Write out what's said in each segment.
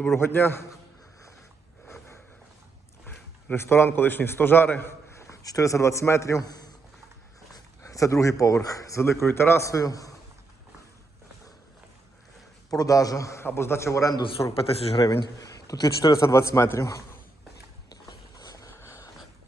Доброго дня. Ресторан колишні стожари, 420 метрів. Це другий поверх з великою терасою. Продажа або здача в оренду за 45 тисяч гривень. Тут є 420 метрів.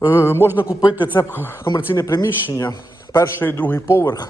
Е, можна купити це комерційне приміщення, перший і другий поверх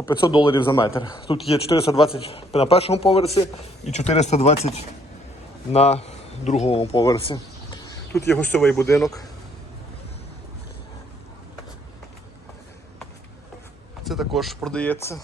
по 500 доларів за метр. Тут є 420 на першому поверсі і 420 на другому поверсі. Тут є гостьовий будинок. Це також продається.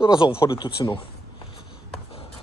Ну, Разом входить ту ціну.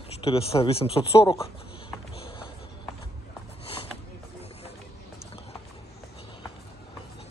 400 840.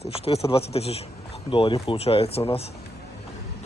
Це 420 тисяч доларів виходить у нас.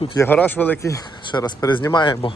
Тут є гараж великий, ще раз перезнімаємо, бо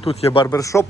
тут є барбершоп.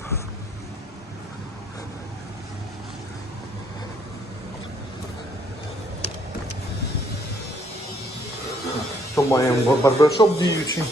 То маємо барбершоп діючий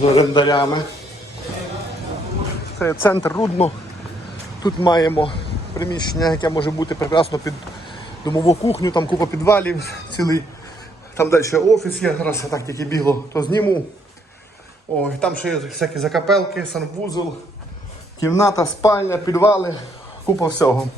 з орендарями. Це центр Рудно. Тут маємо приміщення, яке може бути прекрасно під домову кухню, там купа підвалів, цілий. Там далі офіс є, зараз я так тільки бігло, то зніму. Ой, там ще є всякі закапелки, санвузол, кімната, спальня, підвали, купа всього.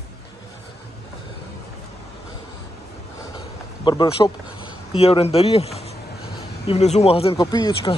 Барбершоп, є орендарі, і внизу магазин Копієчка.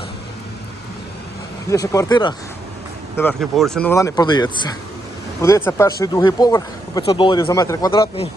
Є ще квартира на верхньому поверсі, але вона не продається. Продається перший і другий поверх по 500 доларів за метр квадратний.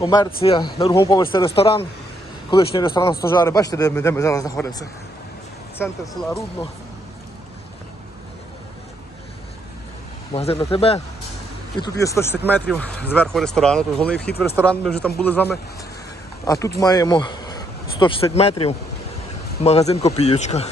Комерція, на другому поверсі ресторан, колишній ресторан стожари. Бачите, де ми, де ми зараз знаходимося? Центр села Рудно. Магазин ОТБ. І тут є 160 метрів зверху ресторану. Тут головний вхід в ресторан, ми вже там були з вами. А тут маємо 160 метрів магазин Копієчка.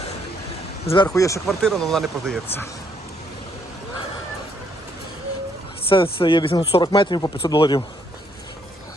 Зверху є ще квартира, але вона не продається. Це, це є 840 метрів по 500 доларів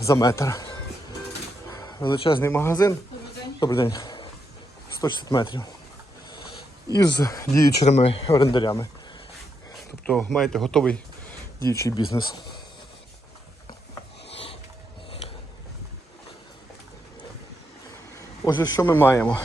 за метр. Величезний магазин. Добрий день. 160 метрів. Із діючими орендарями. Тобто маєте готовий діючий бізнес. Ось що ми маємо.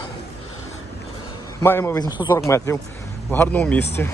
Маємо 840 метрів в гарному місці.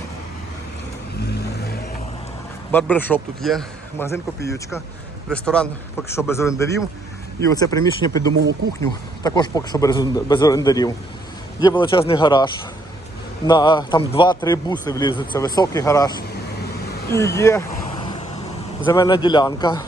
Барбершоп тут є, магазин Копіючка, ресторан поки що без орендарів. І оце приміщення під домову кухню також поки що без орендарів. Є величезний гараж. На там 2-3 буси влізуть, це високий гараж. І є земельна ділянка.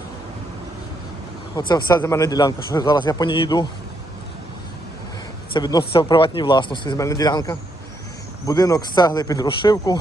Оце вся земельна ділянка, що зараз я по ній йду. Це відноситься в приватній власності земельна ділянка. Будинок з цегли під розшивку.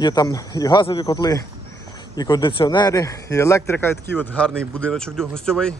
Є там і газові котли, і кондиціонери, і електрика, і такий от гарний будиночок гостьовий.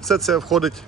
Все це входить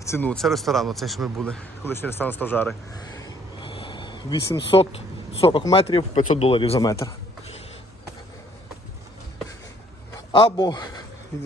в ціну. Це ресторан, оцей що ми були, колишній ресторан Стожари. 840 метрів, 500 доларів за метр. Або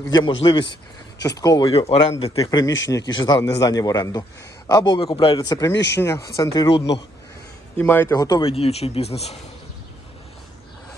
є можливість часткової оренди тих приміщень, які ще зараз не здані в оренду. Або ви купляєте це приміщення в центрі Рудно і маєте готовий діючий бізнес.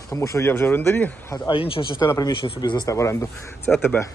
Тому що є вже орендарі, а- інша частина приміщення собі здасте в оренду. Це тебе.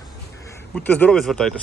Будьте здорові, звертайтеся.